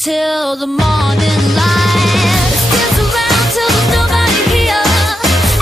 till the morning light. It spins around till there's nobody here.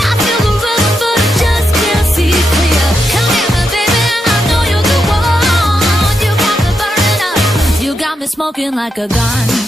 I feel the rhythm, but I just can't see clear. Come here, my baby, I know you're the one. You got me burning up, you got me smoking like a gun.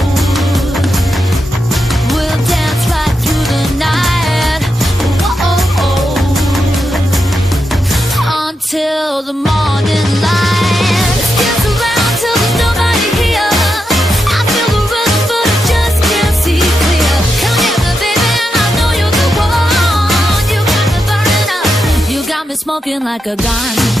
be smoking like a gun.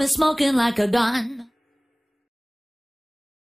I've been smoking like a gun.